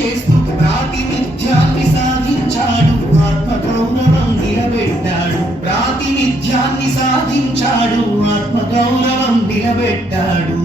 చేస్తూ ప్రాతినిధ్యాన్ని సాధించాడు. ఆత్మగౌరవం నిలబెట్టాడు. ప్రాతినిధ్యాన్ని సాధించాడు. ఆత్మగౌరవం నిలబెట్టాడు.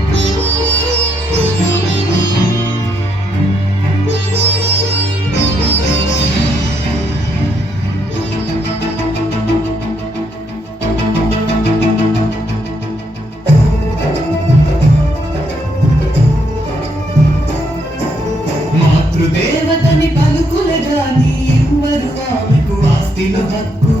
still have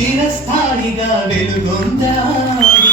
చిరస్థాయిగా వెలుగొందాడు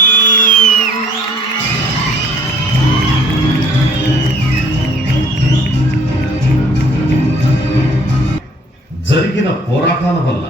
జరిగిన పోరాటాల వల్ల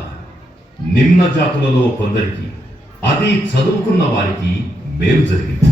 నిమ్న జాతులలో కొందరికి అది చదువుకున్న వారికి మేలు జరిగింది.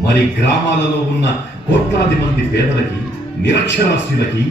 మరి గ్రామాలలో ఉన్న కోట్లాది మంది పేదలకి నిరక్షరాస్యులకి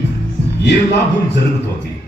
ఏ లాభం జరుగుతోంది?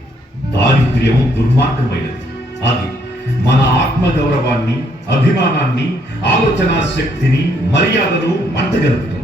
దారిద్ర్యం దుర్మార్గమైనది. అది మన ఆత్మ గౌరవాన్ని అభిమానాన్ని ఆలోచనా శక్తిని మర్యాదను మంటగలుపుతుంది.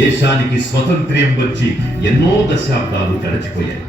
దేశానికి స్వతంత్ర్యం వచ్చి ఎన్నో దశాబ్దాలు గడిచిపోయాయి.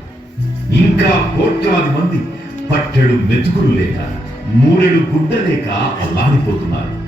ఇంకా కోట్లాది మంది పట్టెడు మెతుకులు లేక మూరెడు గుడ్డ లేక అల్లాడిపోతున్నారు.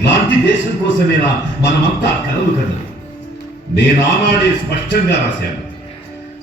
ఇలాంటి దేశం కోసమేనా మనమంతా కలలు కన్నది. నేను ఆనాడే స్పష్టంగా రాశాను.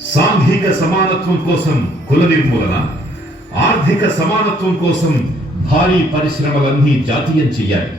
సాంఘిక సమానత్వం కోసం కుల నిర్మూలన ఆర్థిక సమానత్వం కోసం భారీ పరిశ్రమలన్నీ జాతీయం చెయ్యాలి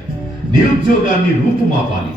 నిరుద్యోగాన్ని రూపుమాపాలి.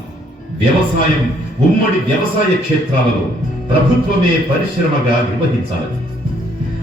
వ్యవసాయం ఉమ్మడి వ్యవసాయ క్షేత్రాలలో ప్రభుత్వమే పరిశ్రమగా నిర్వహించాలి.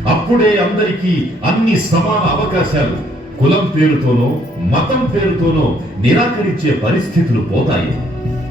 అప్పుడే అందరికీ అన్ని సమాన అవకాశాలు కులం పేరుతోనో మతం పేరుతోనో నిరాకరించే పరిస్థితులు పోతాయి.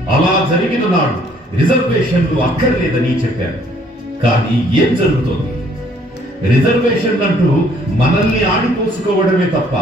అలా జరిగిన నాడు రిజర్వేషన్లు అక్కర్లేదని చెప్పారు. కానీ ఏం జరుగుతోంది? రిజర్వేషన్లు అంటూ మనల్ని ఆడిపోసుకోవడమే తప్ప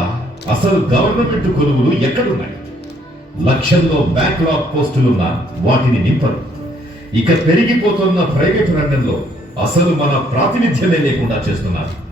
అసలు గవర్నమెంట్ కొలువులు ఎక్కడున్నాయి? లక్షల్లో బ్యాక్లాగ్ పోస్టులున్న వాటిని నింపరు. ఇక పెరిగిపోతున్న ప్రైవేటు రంగంలో అసలు మన ప్రాతినిధ్యమే లేకుండా చేస్తున్నారు.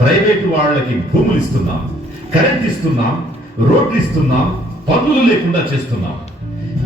ప్రైవేటు వాళ్ళకి భూములు ఇస్తున్నాం కరెంట్ ఇస్తున్నాం రోడ్లు ఇస్తున్నాం పన్నులు లేకుండా చేస్తున్నాం.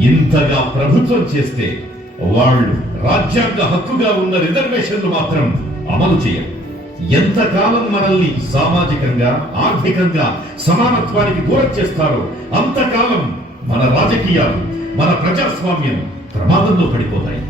ఇంతగా ప్రభుత్వం చేస్తే వాళ్ళు రాజ్యాంగ హక్కుగా ఉన్న రిజర్వేషన్లు మాత్రం అమలు చేయరు. ఎంతకాలం మనల్ని సామాజికంగా ఆర్థికంగా సమానత్వానికి దూరం చేస్తారో అంతకాలం మన రాజకీయాలు మన ప్రజాస్వామ్యం ప్రమాదంలో పడిపోతాయి.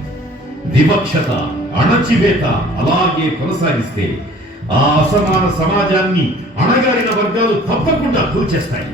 వివక్షత అణచివేత అలాగే కొనసాగిస్తే ఆ అసమాన సమాజాన్ని అణగారిన వర్గాలు తప్పకుండా కూల్చేస్తాయి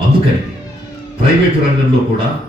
అందుకని ప్రైవేటు రంగంలో కూడా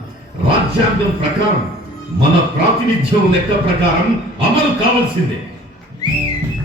రాజ్యాంగం ప్రకారం మన ప్రాతినిధ్యం లెక్క ప్రకారం అమలు కావాల్సిందే.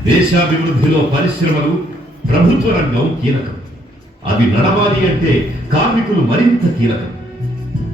దేశాభివృద్ధిలో పరిశ్రమలు ప్రభుత్వ రంగం కీలకం. అవి నడవాలి అంటే కార్మికులు మరింత కీలకం.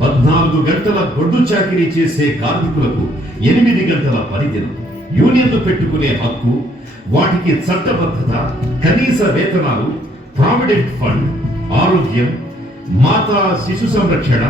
పద్నాలుగు గంటల గొడ్డు చాకిరీ చేసే కార్మికులకు ఎనిమిది గంటల పనిదినం యూనియన్లు పెట్టుకునే హక్కు వాటికి చట్టబద్ధత కనీస వేతనాలు ప్రావిడెంట్ ఫండ్ ఆరోగ్యం మాతా శిశు సంరక్షణ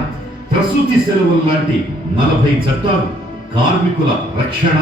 ప్రసూతి సెలవులు లాంటి నలభై చట్టాలు కార్మికుల రక్షణ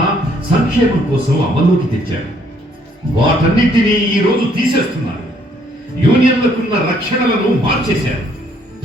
సంక్షేమం కోసం అమల్లోకి తెచ్చారు వాటన్నిటినీ ఈ రోజు తీసేస్తున్నారు. యూనియన్లకున్న రక్షణలను మార్చేశారు.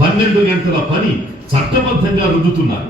పన్నెండు గంటల పని చట్టబద్ధంగా రుద్దుతున్నారు.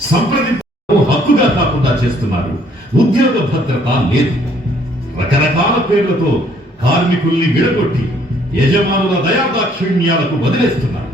సంప్రదింపు హక్కుగా కాకుండా చేస్తున్నారు. ఉద్యోగ భద్రత లేదు. రకరకాల పేర్లతో కార్మికుల్ని విడగొట్టి యజమానుల దయాదాక్షిణ్యాలకు వదిలేస్తున్నారు.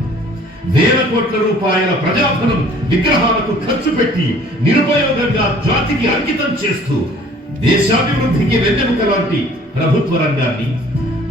వేల కోట్ల రూపాయల ప్రజాధనం విగ్రహాలకు ఖర్చు పెట్టి నిరుపయోగంగా జాతికి అంకితం చేస్తూ దేశాభివృద్ధికి వెన్నెముక లాంటి ప్రభుత్వ రంగాన్ని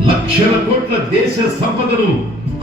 లక్షల కోట్ల దేశ సంపదను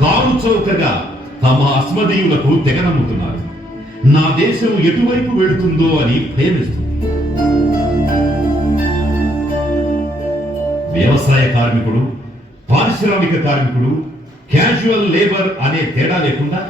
కారు చౌకగా తమ అస్మదీయులకు తెగనమ్ముతున్నారు. నా దేశం ఎటువైపు వెళుతుందో అని భయమిస్తుంది వ్యవసాయ కార్మికుడు పారిశ్రామిక కార్మికుడు క్యాజువల్ లేబర్ అనే తేడా లేకుండా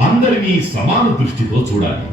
అందరినీ సమాన దృష్టితో చూడాలి.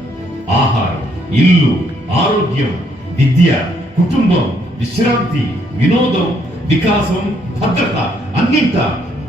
ఆహారం ఇల్లు ఆరోగ్యం విద్య కుటుంబం విశ్రాంతి వినోదం వికాసం భద్రత అన్నింట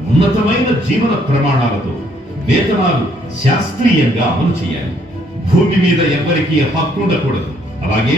ఉన్నతమైన జీవన ప్రమాణాలతో వేతనాలు శాస్త్రీయంగా అమలు చేయాలి. భూమి మీద ఎవరికీ హక్కు ఉండకూడదు. అలాగే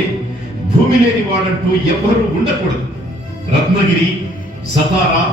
భూమి లేని వాడంటూ ఎవ్వరూ ఉండకూడదు. రత్నగిరి సతారా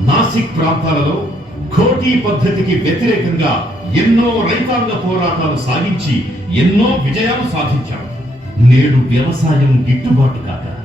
నాసిక్ ప్రాంతాలలో ఖోటీ పద్ధతికి వ్యతిరేకంగా ఎన్నో రైతాంగ పోరాటాలు సాగించి ఎన్నో విజయాలు సాధించాడు. నేడు వ్యవసాయం గిట్టుబాటు కాక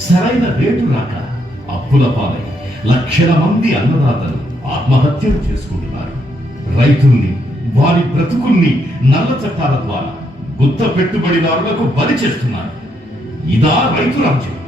సరైన రేటు రాక అప్పుల పాలై లక్షల మంది అన్నదాతలు ఆత్మహత్యలు చేసుకుంటున్నారు. రైతుల్ని వారి బ్రతుకుల్ని నల్ల చట్టాల ద్వారా గుత్త పెట్టుబడిదారులకు బలి చేస్తున్నారు. ఇదా రైతు రాజ్యం.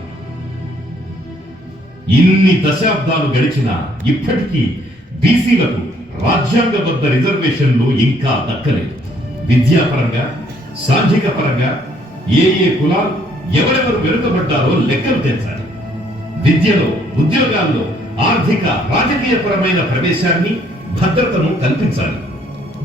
ఇన్ని దశాబ్దాలు గడిచినా ఇప్పటికీ బీసీలకు రాజ్యాంగబద్ధ రిజర్వేషన్లు ఇంకా దక్కలేదు. విద్యాపరంగా సాంఘిక పరంగా ఏ ఏ కులాలు ఎవరెవరు వెనుకబడ్డారో లెక్కలు తెచ్చాలి విద్యలో ఉద్యోగాల్లో ఆర్థిక రాజకీయపరమైన ప్రవేశాన్ని భద్రతను కల్పించాలి.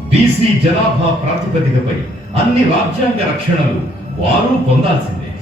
బీసీ జనాభా ప్రాతిపదికపై అన్ని రాజ్యాంగ రక్షణలు వారు పొందాల్సిందే.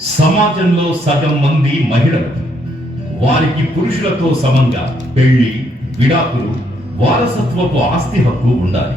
సమాజంలో సగం మంది మహిళలు వారికి పురుషులతో సమంగా పెళ్ళి విడాకులు వారసత్వపు ఆస్తి హక్కు ఉండాలి.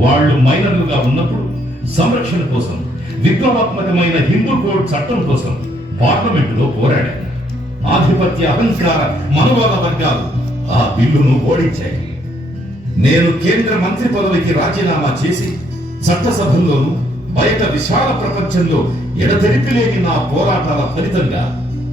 వాళ్ళు మైనర్లుగా ఉన్నప్పుడు సంరక్షణ కోసం విప్లవాత్మకమైన హిందూ కోడ్ చట్టం కోసం పార్లమెంటులో పోరాడారు. ఆధిపత్య అహంకార మనోభావ వర్గాలు ఆ బిల్లును ఓడించాయి. నేను కేంద్ర మంత్రి పదవికి రాజీనామా చేసి చట్టసభల్లోనూ బయట విశాల ప్రపంచంలో ఎడతెరిపి లేని నా పోరాటాల ఫలితంగా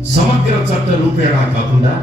సమగ్ర చట్ట రూపేణా కాకుండా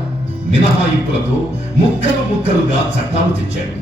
మినహాయింపులతో ముక్కలు ముక్కలుగా చట్టాలు తెచ్చాడు.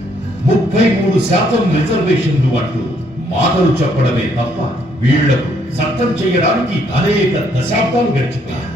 ముప్పై మూడు శాతం రిజర్వేషన్లు అంటూ మాటలు చెప్పడమే తప్ప వీళ్ళకు చట్టం చేయడానికి అనేక దశాబ్దాలు గడిచిపోయాయి.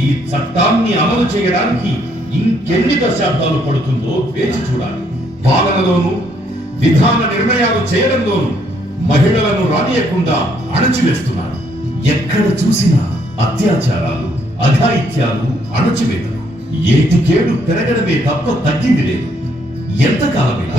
ఈ చట్టాన్ని అమలు చేయడానికి ఇంకెన్ని దశాబ్దాలు పడుతుందో వేచి చూడాలి. పాలనలోను విధాన నిర్ణయాలు చేయడంలోను మహిళలను రానియకుండా అణచివేస్తున్నారు. ఎక్కడ చూసినా అత్యాచారాలు అఘాయిత్యాలు అణచివేతలు. ఏటికేడు పెరగడమే తప్ప తగ్గింది లేదు. ఎంతకాలం ఇలా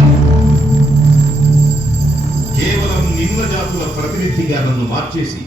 కేవలం నిమ్న జాతుల ప్రతినిధిగా నన్ను మార్చేసి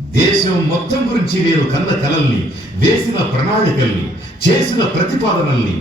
దేశం మొత్తం గురించి నేను కన్న కలల్ని వేసిన ప్రణాళికల్ని చేసిన ప్రతిపాదనల్ని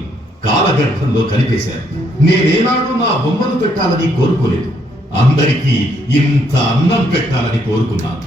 కాలగర్భంలో కలిపేశాను నేనేనాడు నా బొమ్మను పెట్టాలని కోరుకోలేదు. అందరికీ ఇంత అన్నం పెట్టాలని కోరుకున్నాను.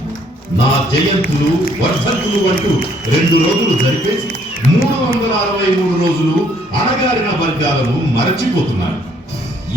నా జయంతులు వర్ధంతులు అంటూ రెండు రోజులు జరిపేసి మూడు వందల అరవై మూడు రోజులు అణగారిన వర్గాలను మరచిపోతున్నాను.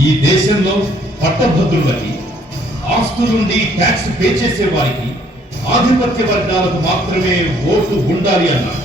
ఈ దేశంలో పట్టభద్రులకి ఆస్తులుండి ట్యాక్స్ పే చేసే వారికి ఆధిపత్య వర్గాలకు మాత్రమే ఓటు ఉండాలి అన్నారు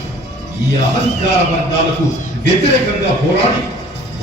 ఈ అహంకార వర్గాలకు వ్యతిరేకంగా పోరాడి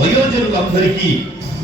వయోజనులందరికీ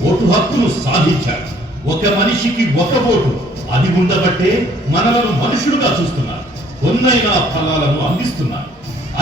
ఓటు హక్కును సాధించారు. ఒక మనిషికి ఒక ఓటు అది ఉండబట్టే మనలను మనుషులుగా చూస్తున్నారు. కొన్నైనా ఫలాలను అందిస్తున్నారు.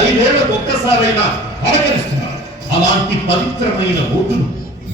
ఐదేళ్ళకు ఒక్కసారైనా పలకరిస్తున్నారు. అలాంటి పవిత్రమైన ఓటును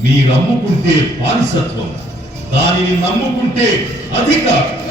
మీరు అమ్ముకుంటే బానిసత్వం. దానిని నమ్ముకుంటే అధికారం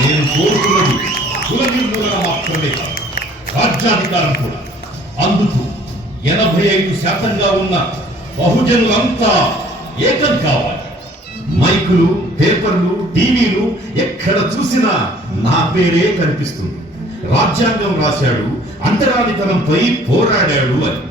నేను కోరుకున్నది కుల నిర్మూలన మాత్రమే కాదు రాజ్యాధికారం కూడా. అందుకు ఎనభై ఐదు శాతంగా ఉన్న బహుజనులంతా ఏకం కావాలి. మైకులు పేపర్లు టీవీలు ఎక్కడ చూసినా నా పేరే కనిపిస్తుంది. రాజ్యాంగం రాశాడు అంటరానితనంపై పోరాడాడు అని.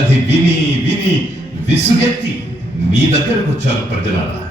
అది విని విని విసుగెత్తి మీ దగ్గరకు వచ్చారు ప్రజలారా.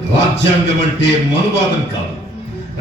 రాజ్యాంగం అంటే మనువాదం కాదు.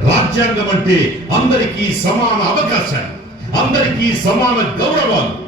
రాజ్యాంగం అంటే అందరికీ సమాన అవకాశాలు అందరికీ సమాన గౌరవాలు.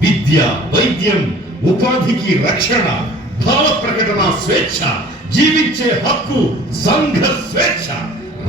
విద్య వైద్యం ఉపాధికి రక్షణ భావ ప్రకటన స్వేచ్ఛ జీవించే హక్కు సంఘ స్వేచ్ఛ.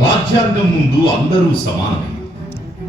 రాజ్యాంగం ముందు అందరూ సమానమే.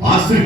ఆశ్రిత